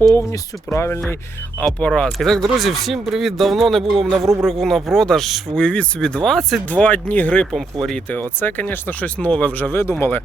повністю правильний апарат. І так, друзі, всім привіт! Давно не було мене в рубрику на продаж. Уявіть собі, 22 дні грипом хворіти. Оце, звісно, щось нове вже видумали.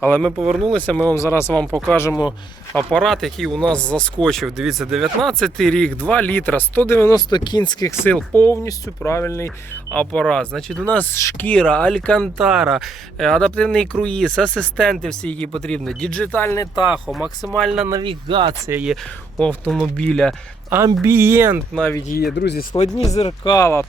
Але ми повернулися. Ми вам зараз вам покажемо апарат, який у нас заскочив. Дивіться, 19 рік, 2 літра, 190 кінських сил. Повністю правильний апарат. Значить, у нас шкіра, алькантара, е, адаптивний круїз, асистенти всі, які потрібні, діджитальне тахо, максимальна навігація є у автомобіля. Амбієнт навіть є, друзі, складні зеркала,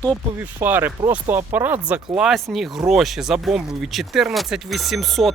топові фари, просто апарат за класні гроші, за бомбові 14 800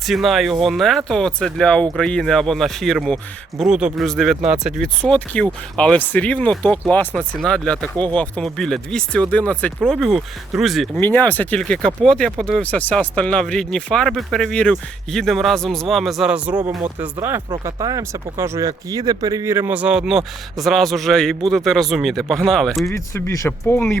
ціна його нето, це для України або на фірму бруто плюс 19%, але все рівно то класна ціна для такого автомобіля. 211 пробігу. Друзі, мінявся тільки капот, я подивився, вся остальна в рідній фарбі перевірив. Їдемо разом з вами зараз зробимо тест-драйв, прокатаємося, покажу, як їде, перевіримо заодно зразу же і будете розуміти. Погнали! Уявіть собі, ще повний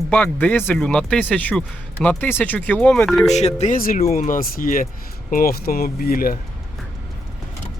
бак дизелю на тисячу, на тисячу кілометрів ще дизелю у нас є у автомобіля.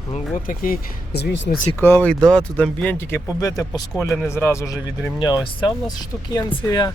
Ну, от такий, звісно, цікавий, да, тут амбієнтики побите, посколяне зразу же від ремня. Ось ця в нас штукенція.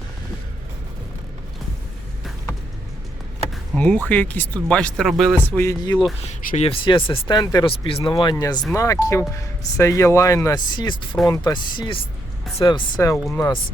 Мухи якісь тут, бачите, робили своє діло, що є всі асистенти, розпізнавання знаків, все є Line Assist, Front Assist, це все у нас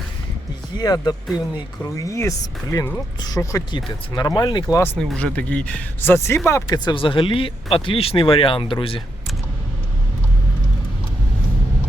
є адаптивний круїз. Блін, ну що хотіти. Це нормальний, класний вже такий. За ці бабки це взагалі отличний варіант, друзі.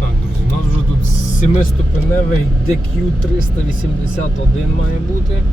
Так, друзі, у нас вже тут 7-ступеневий DQ381 має бути. В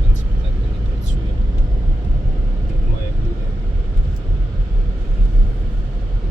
принципі, так він і працює. Має бути.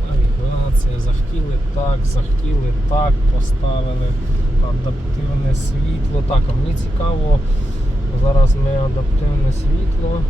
Навігація, захотіли так, захотіли так, поставили адаптивне світло. Так, а мені цікаво, зараз ми адаптивне світло.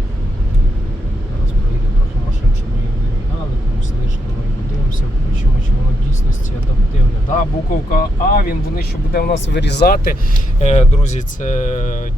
Зараз проїде трохи машин, щоб ми не мігали, комусь лишнього і подивимося, включимо, чи воно в дійсності адаптивне. Да, буковка А, він вони що буде у нас вирізати. Е, друзі, це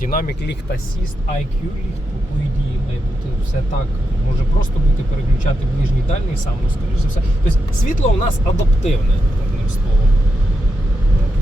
Dynamic Licht Assist, IQ Licht, по ідеї має бути все так. Може просто бути переключати ближній дальній сам, ну скоріш за все. Тобто світло у нас адаптивне, одним словом.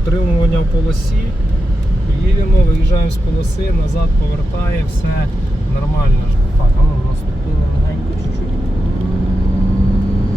Утримування в полосі. Їдемо, виїжджаємо з полоси, назад повертає, все нормально. Так, а ну наступили легенько чуть-чуть.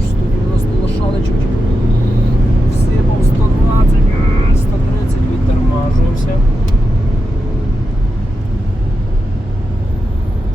190 лошадочок. Всипав 120, м, 130 відтормажуємося.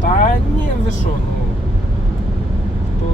Та ні, ви що, ну. Хто,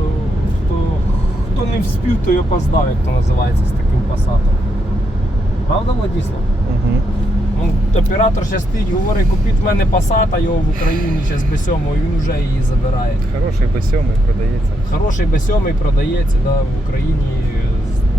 хто, хто не вспів, той опоздав, як то називається з таким пасатом. Правда, Владіслав? Угу. Ну, оператор ще стоїть, говорить, купіть в мене пасата, його в Україні зараз B7, він вже її забирає. Хороший B7 продається. Хороший B7 продається да, в Україні,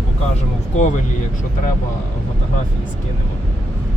покажемо в ковелі, якщо треба, фотографії скинемо.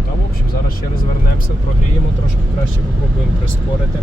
Та, в общем, зараз ще розвернемося, прогріємо трошки краще, попробуємо прискорити.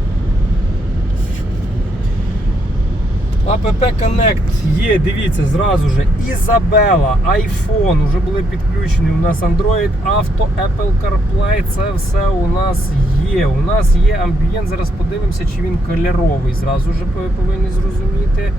APP Connect є, дивіться, зразу же. Ізабела, iPhone вже були підключені. У нас Android Auto, Apple CarPlay, це все у нас є. У нас є амбієнт. Зараз подивимося, чи він кольоровий. Зразу ж ви повинні зрозуміти.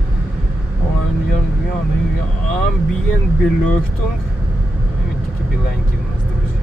Ambient Beleuchtung. Він тільки біленький у нас, друзі.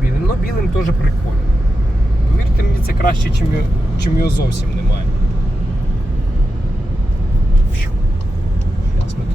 Білим. Ну, білим теж прикольно. Повірте мені, це краще, чим його зовсім немає.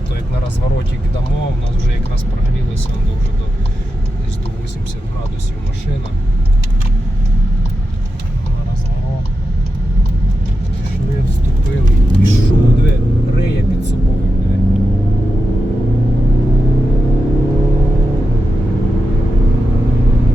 Тут як на розвороті дамо, у нас вже якраз прогрілося вже до, десь до 80 градусів машина. На розворот. Пішли, вступили. Пішов, диви, риє під собою. диви.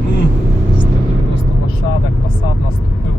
М, 190 лошадок, посад наступив.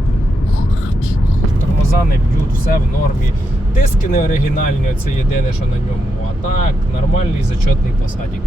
Тормоза не б'ють, все в нормі. Диски не оригінальні, це єдине, що на ньому. А так, нормальний зачетний посадік.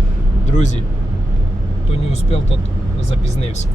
Друзі, хто не успів, тот запізнився.